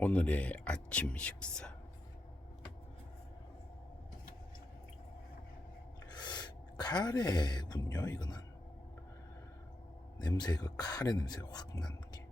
오늘의 아침 식사. 카레군요, 이거는. 냄새, 그 카레 냄새가 확 나는 게.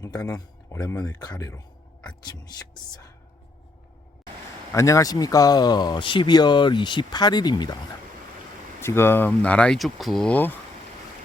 일단은 오랜만에 카레로 아침 식사. 안녕하십니까. 12월 28일입니다. 지금 나라이 주쿠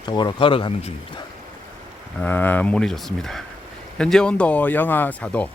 쪽으로 걸어가는 중입니다. 아, 문이 좋습니다. 현재 온도 영하 4도.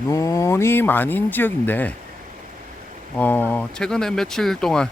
눈이 많은 지역인데, 어, 최근에 며칠 동안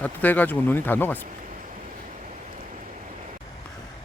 따뜻해가지고 눈이 다 녹았습니다.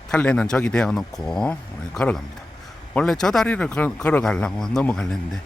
탈레는 저기 대어 놓고 우리 걸어갑니다. 원래 저 다리를 걸, 걸어 가려고 넘어갈랬는데,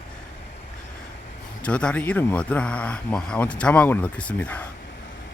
저 다리 이름이 뭐더라? 뭐, 아무튼 자막으로 넣겠습니다.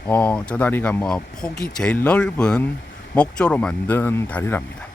어, 저 다리가 뭐, 폭이 제일 넓은 목조로 만든 다리랍니다.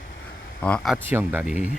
어, 아치형 다리.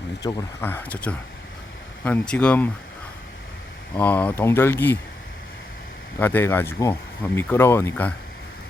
어, 이쪽으로, 아. 한 지금, 어, 동절기가 돼가지고 어, 미끄러우니까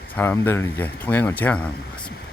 사람들은 이제 통행을 제한하는 것 같습니다.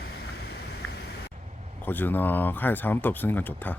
고즈넉하게 사람도 없으니까 좋다.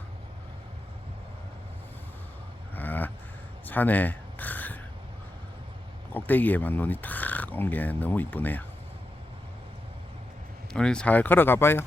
아, 산에 탁 꼭대기에만 눈이 탁 온 게 너무 이쁘네요. 우리 잘 걸어가 봐요.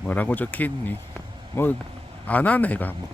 뭐라고 적혀있니? 뭐, 안 하네, 가 뭐.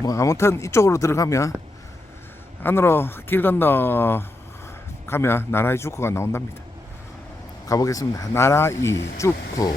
뭐, 아무튼 이쪽으로 들어가면, 안으로 길 건너 가면 나라이 주쿠가 나온답니다. 가보겠습니다. 나라이 주쿠.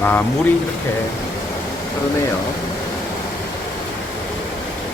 아, 물이 이렇게 흐르네요.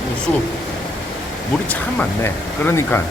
무수. 물이 참 많네. 그러니까,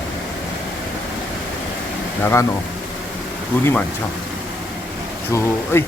나가노. 눈이 많죠. 주의.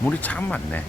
물이 참 많네.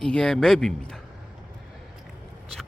이게 맵입니다. 자,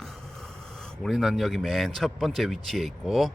우리는 여기 맨 첫 번째 위치에 있고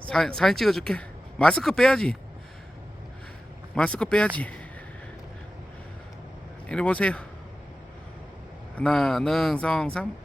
사, 사진 찍어줄게. 마스크 빼야지. 마스크 빼야지. 이리 보세요. 하나, 능, 성, 삼.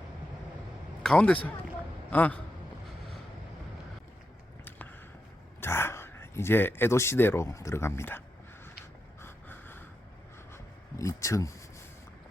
가운데서. 어. 자, 이제 에도 시대로 들어갑니다. 2층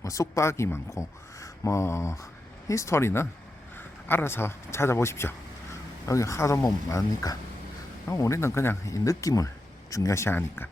뭐 쑥박이 많고 뭐 히스토리는 알아서 찾아보십시오. 여기 하도 뭐 많으니까 어, 우리는 그냥 이 느낌을 중요시하니까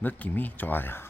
느낌이 좋아요.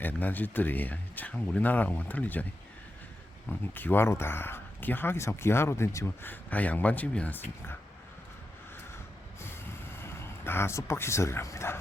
옛날 집들이 참 우리나라하고는 틀리죠. 음, 기와로 다 기하기상 기하로 된 집은 다 양반집이었으니까 다 숙박 시설이랍니다.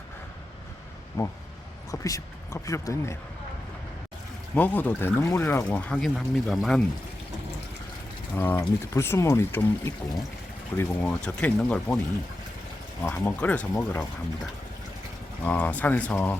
뭐 커피숍 커피숍도 있네요. 먹어도 되는 물이라고 하긴 합니다만 어, 밑에 불순물이 좀 있고 그리고 적혀 있는 걸 보니 어, 한번 끓여서 먹으라고 합니다. 어, 산에서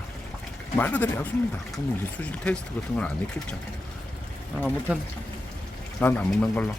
말 그대로 약수입니다. 근데 이제 수질 테스트 같은 건 안 했겠죠. 어, 아무튼 난 안 먹는 걸로.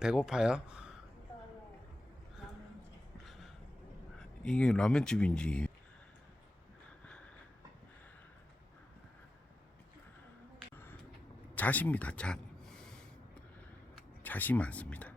배고파요? 이게 라면집인지 잣입니다 잣 잣이 많습니다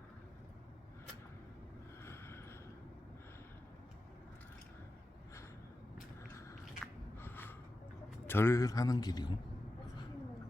절 가는 길이고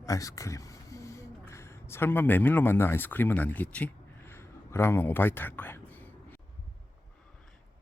아이스크림 설마 메밀로 만든 아이스크림은 아니겠지? 그러면 오바이트 할 거야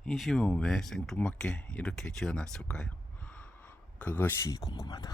이 집은 왜 생뚱맞게 이렇게 지어놨을까요? 그것이 궁금하다.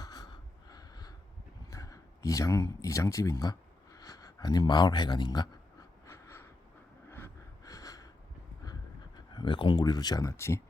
이장 이장집인가? 아니 마을 회관인가? 왜 공구리로 지어놨지?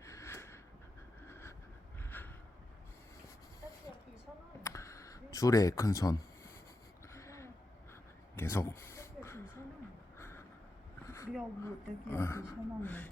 줄에 큰 손. 계속.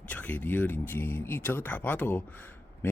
저게 리얼인지. 이 저거 다 봐도 매-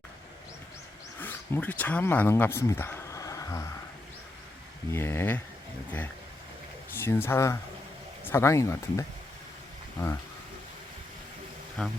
물이 참 많은갑습니다. 아, 예, 이렇게 신사 사당인 것 같은데, 아, 참,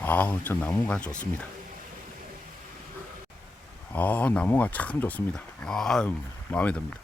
아우 저 나무가 좋습니다. 아 나무가 참 좋습니다. 아 마음에 듭니다.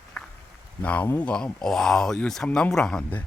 나무가 와 이거 삼나무라 하는데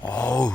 어우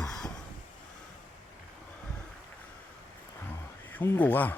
아, 흉고가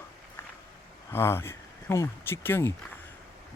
아 흉 직경이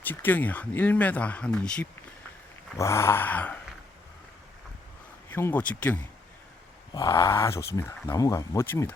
직경이 한 1m 한 20. 와 흉고 직경이 와 좋습니다. 나무가 멋집니다.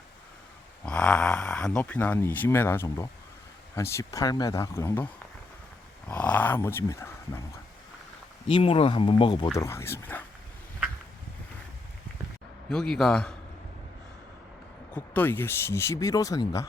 와 높이는 한 20m 정도. 한 18m 그 정도? 아 멋집니다 나무가. 이물은 한번 먹어보도록 하겠습니다. 여기가 국도 이게 21호선인가?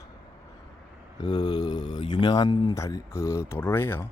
그 유명한 다리 그 도로래요.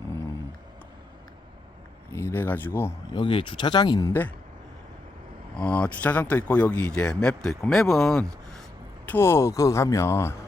음, 이래가지고 여기 주차장이 있는데 어, 주차장도 있고 여기 이제 맵도 있고. 맵은 투어 그거 가면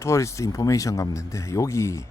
투어리스트 인포메이션 갔는데 여기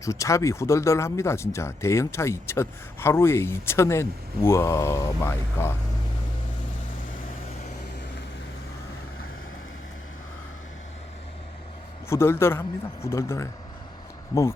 주차비 후덜덜 합니다 진짜. 대형차 2천 하루에 2천엔. 우와 마이 갓. 후덜덜 합니다 후덜덜해. 뭐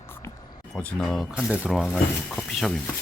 거지넉한 데 들어와가지고 커피숍입니다.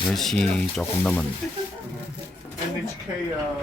10시 조금 넘었는데 NHK 啊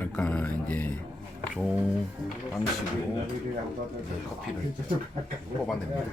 아까 이제 조 방식으로 이제 커피를 뽑아냅니다.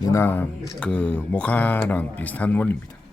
이나 그 모카랑 비슷한 원리입니다.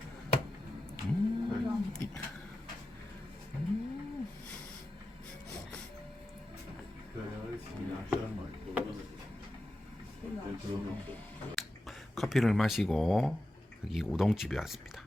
커피를 마시고 여기 우동집에 왔습니다.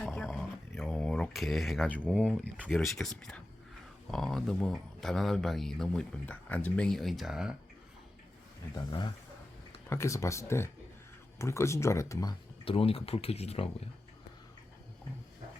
어, 요렇게 해가지고 두 개를 시켰습니다. 어, 너무 다양한 방이 너무 이쁩니다. 안전뱅이 의자 에다가 밖에서 봤을 때 불이 꺼진 줄 알았더만 들어오니까 불 켜주더라고요.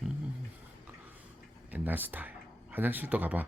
음, 옛날 스타일. 화장실도 가봐.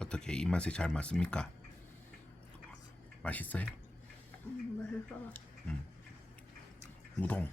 어떻게 입맛에 잘 맞습니까? 맛있어요? 음. 우동.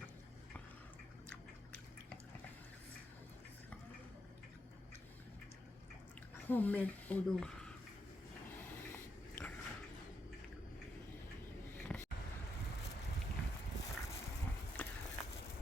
홈메이드 우동.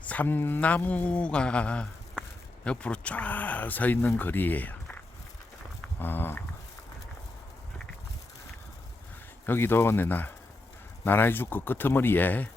삼나무가 옆으로 쫙 서 있는 거리예요. 어. 여기도 내나 나라의 죽그 끄트머리에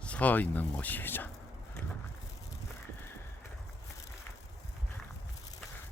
서 있는 곳이죠.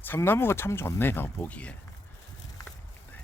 삼나무가 참 좋네요 보기에. 네.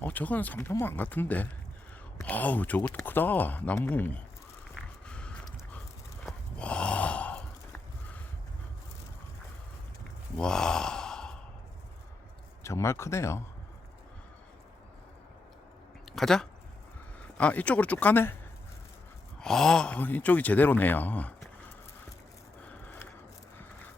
어 저건 삼나무 안 같은데. 아우 저것도 크다 나무. 와 정말 크네요 가자 아 이쪽으로 쭉 가네. 아 이쪽이 제대로네요.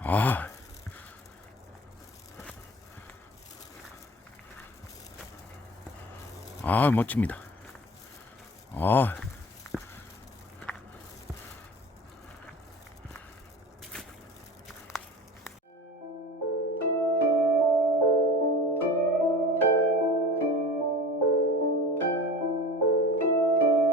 아. 아, 멋집니다. 아,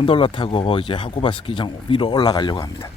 곤돌라 타고 이제 하쿠바 스키장 위로 올라가려고 합니다.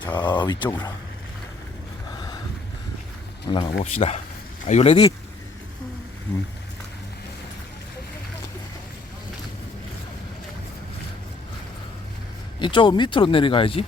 저 위쪽으로 올라가 봅시다. Are you? 음. 이쪽 밑으로 내려가야지.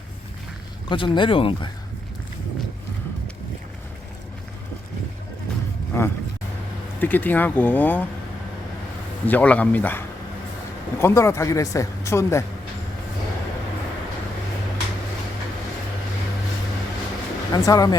그좀 내려오는 거야. 아, 티켓팅하고 이제 올라갑니다. 곤돌라 타기로 했어요. 추운데. 한 사람이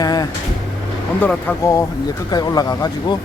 곤돌라 타고 이제 끝까지 올라가 가지고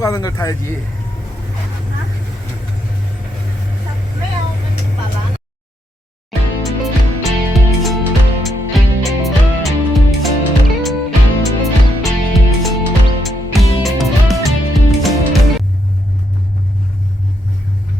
앞으로 가는 걸 타야지.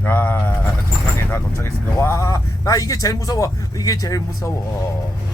아. 와, 나 이게 제일 무서워. 이게 제일 무서워.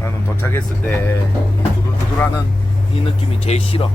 나는 도착했을 때 두들두들하는 이 느낌이 제일 싫어.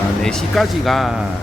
아, 4시까지가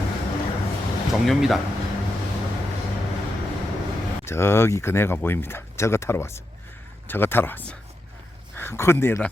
종료입니다. 저기 그네가 보입니다. 저거 타러 왔어. 저거 타러 왔어. 콘네랑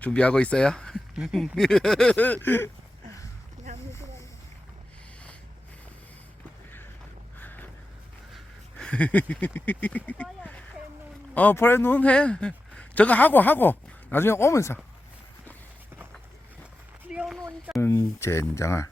준비하고 있어요? 어, 프레눈 해. 저거 하고 하고 나중에 오면서. 음, 젠장을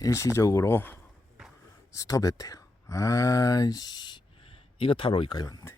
일시적으로 스톱했대요. 아이씨, 이거 타러 여기까지 왔는데.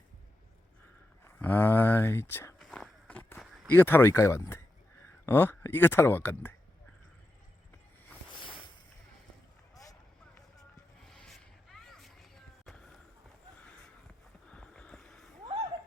아이 참, 이거 타러 여기까지 왔는데. 어? 이거 타러 왔건데.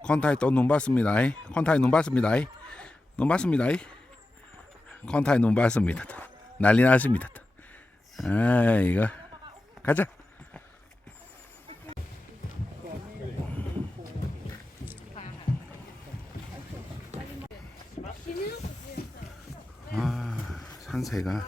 컨타에 또눈 봤습니다. 컨타에 눈 봤습니다. 눈 봤습니다. 컨타에 눈 봤습니다. 난리 났습니다. 아 이거 가자. 아 산세가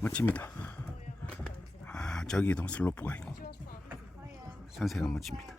멋집니다. 아 저기도 슬로프가 있고 산세가 멋집니다.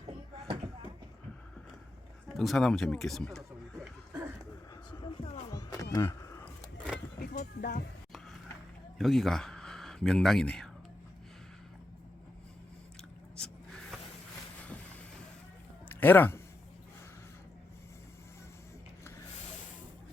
등산하면 재밌겠습니다. 응. 여기가 명당이네요. 에랑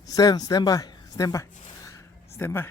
쌤 스탠바이 스탠바이 스탠바이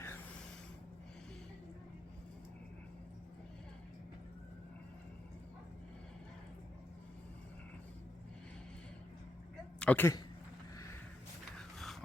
오케이.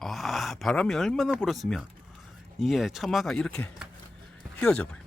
아 바람이 얼마나 불었으면 이게 처마가 이렇게 휘어져 버려.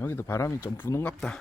여기도 바람이 좀 부는갑다.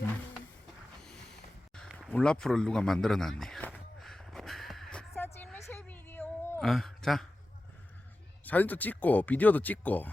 음. 울라프를 누가 만들어놨네. 어, 자 사진도 찍고 비디오도 찍고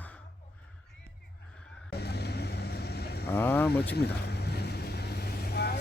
아 멋집니다.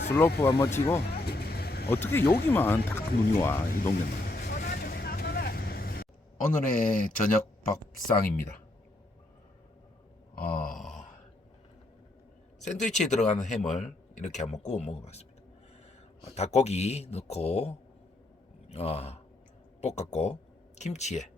슬로프가 멋지고 어떻게 여기만 딱 눈이 와 이 동네만? 오늘의 저녁 밥상입니다. 어, 샌드위치에 들어가는 햄을 이렇게 한번 구워 먹어봤습니다. 어, 닭고기 넣고 어, 볶았고 김치에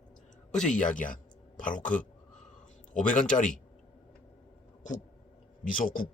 어제 이야기한 바로 그 500원짜리 국 미소국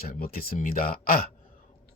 잘 먹겠습니다. 아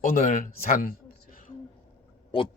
오늘 산 옷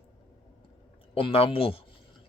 옷나무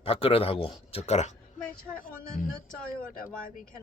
밥그릇하고 젓가락 ไม่ใช่โอนั่น อืม นึกจอยว่าแต่ why we can